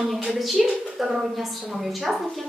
шановні глядачі, доброго дня, шановні учасники.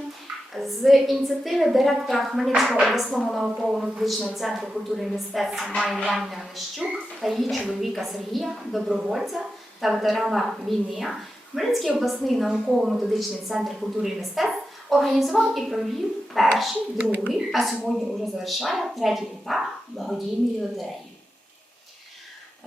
З ініціативи директора Хмельницького обласного науково-методичного центру культури і мистецтва Майї Іванівни Нищук та її чоловіка Сергія, добровольця та ветерана війни, Хмельницький обласний науково-методичний центр культури і мистецтв організував і провів перший, другий, а сьогодні вже завершає третій етап благодійної лотереї.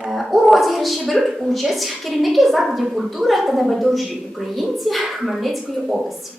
Е, У розіграші беруть участь керівники закладів культури та небайдужі українці Хмельницької області.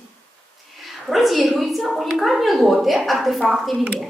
Розігруються унікальні лоти, артефакти війни.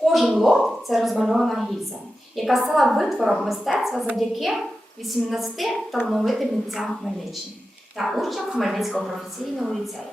Кожен лот це розмальована гільза, яка стала витвором мистецтва завдяки 18 талановитим митцям Хмельниччини та учням Хмельницького професійного ліцею.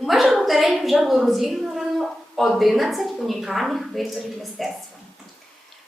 У межах лотереї вже було розіграно 11 унікальних витворів мистецтва.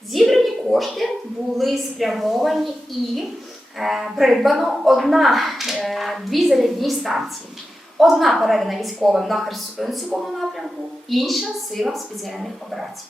Зібрані кошти були спрямовані і е, придбано одна, е, дві зарядні станції. Одна передана військовим на Херсонському напрямку, інша силам спеціальних операцій.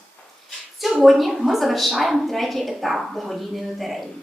Сьогодні ми завершаємо третій етап благодійної лотереї.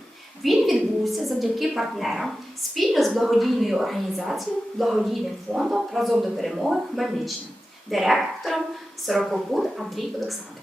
Він відбувся завдяки партнерам спільно з благодійною організацією, благодійним фондом разом до перемоги Хмельниччина, директором Сорокопут Андрій Олександрович.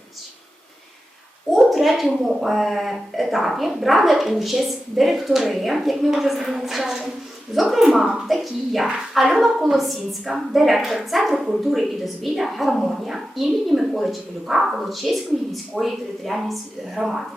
У третьому е, етапі брали участь директори, як ми вже зазначали, зокрема, такі як Альона Колосінська, директор Центру культури і дозвілля Гармонія імені Миколи Чепелюка Колочиської міської територіальної громади.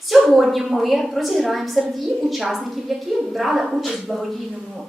Сьогодні ми розіграємо серед її учасників, які брали участь в благодійному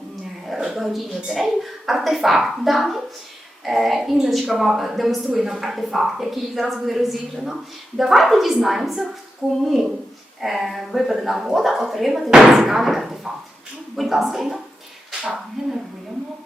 е, благодійній лотереї, артефакт даний. Е, Інночка вам демонструє нам артефакт, який зараз буде розіграно. Давайте дізнаємося, кому е, випаде нагода отримати цікавий артефакт. Будь ласка, Інна. Так, генеруємо.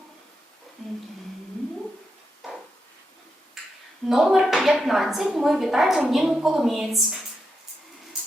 Номер 15. Ми вітаємо Ніну Коломієць.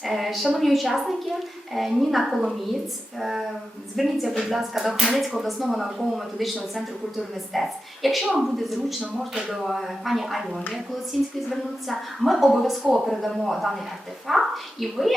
Е, Шановні учасники, е, Ніна Коломієць, е, зверніться, будь ласка, до Хмельницького обласного науково-методичного центру культури мистецтв. Якщо вам буде зручно, можете до пані Альони Колосінської звернутися. Ми обов'язково передамо даний артефакт, і ви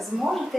зможете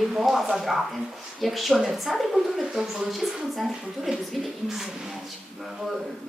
його забрати. Якщо не в центрі культури, то в Волочиському центрі культури дозвілля імені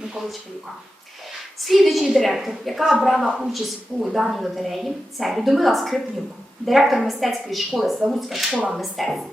Миколи Чепелюка. Слідуючий директор, яка брала участь у даній лотереї, це Людмила Скрипнюк, директор мистецької школи Славутська школа мистецтв.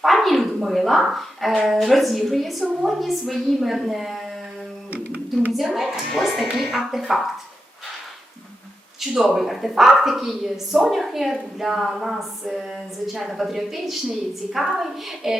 Пані Людмила е, розігрує сьогодні своїми е, друзями ось такий артефакт. Чудовий артефакт, який соняхи для нас, е, звичайно, патріотичний, цікавий.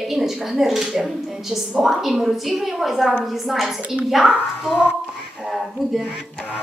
Іночка, генеруйте число, і ми розігруємо. І зараз дізнаємося ім'я, хто буде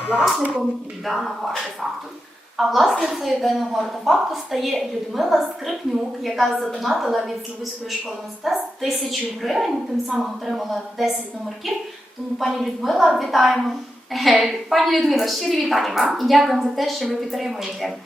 власником даного артефакту. А власницею даного артефакту стає Людмила Скрипнюк, яка задонатила від Слободської школи мистецтв тисячу гривень, тим самим отримала 10 номерків. Тому, пані Людмила, вітаємо! Е, Пані Людмила, щирі вітання вам і дякуємо за те, що ви підтримуєте. Е,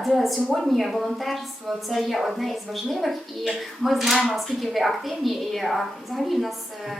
Адже сьогодні волонтерство це є одне із важливих, і ми знаємо, наскільки ви активні. І взагалі в нас е,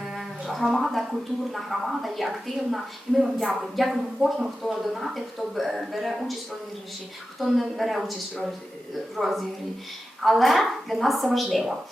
громада, культурна громада є активна, і ми вам дякуємо. Дякуємо кожному, хто донатить, хто бере участь в розіграші, хто не бере участь в роз- в розігрі. Але для нас це важливо.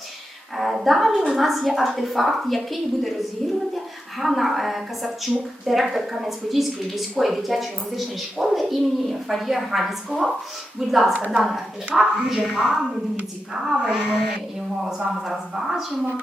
Е, Далі у нас є артефакт, який буде розігрувати Ганна е, Касавчук, директор Кам'янець-Подільської міської дитячої музичної школи імені Фадія Ганівського. Будь ласка, даний артефакт дуже гарний, дуже цікавий. Ми його з вами зараз бачимо.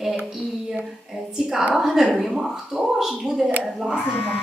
Е, І е, цікаво генеруємо, хто ж буде власником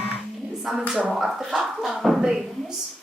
саме цього артефакту. Так, дивимось.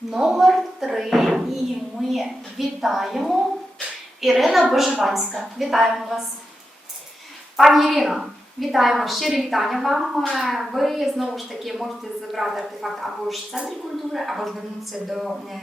Номер 3. І ми вітаємо Ірина Божеванська. Вітаємо вас! Пані Ірино, вітаємо, щирі вітання вам. Е, Ви знову ж таки можете забрати артефакт або ж в центрі культури, або звернутися до е,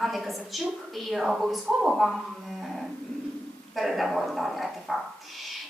Ганни Казавчук і обов'язково вам е, передамо далі артефакт.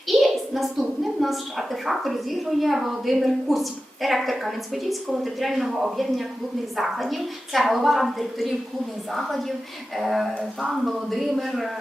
І наступним наш артефакт розігрує Володимир Курсік, директор Кам'янець-Подільського територіального об'єднання клубних закладів. Це голова директорів клубних закладів. Е, Пан Володимир е,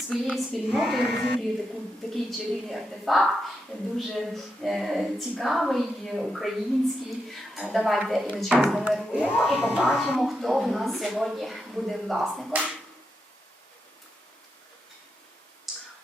своєю спільнотою розігрує такий чарівний артефакт, дуже е, цікавий, український. Давайте Іночку згенеруємо і побачимо, хто в нас сьогодні буде власником.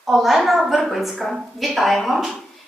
Олена Вербицька. Вітаємо,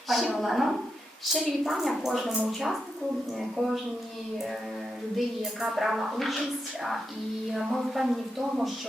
пані Ще- Олено. Щирі вітання кожному учаснику, е, кожній е, людині, яка брала участь. І ми впевнені в тому, що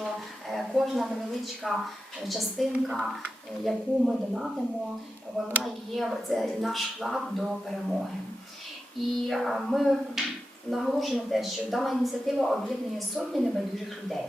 е, кожна невеличка частинка, яку ми донатимо, вона є це наш вклад до перемоги. І е, ми наголошуємо те, що дана ініціатива об'єднує сотні небайдужих людей,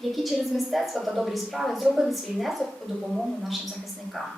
які через мистецтво та добрі справи зробили свій внесок у допомогу нашим захисникам.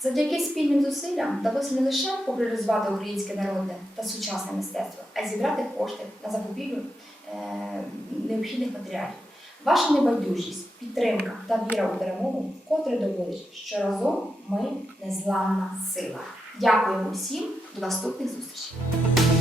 Завдяки спільним зусиллям вдалося не лише популяризувати українське народне та сучасне мистецтво, а й зібрати кошти на закупівлю е, необхідних матеріалів. Ваша небайдужість, підтримка та віра у перемогу вкотре доводить, що разом ми незламна сила. Дякуємо всім, до наступних зустрічей!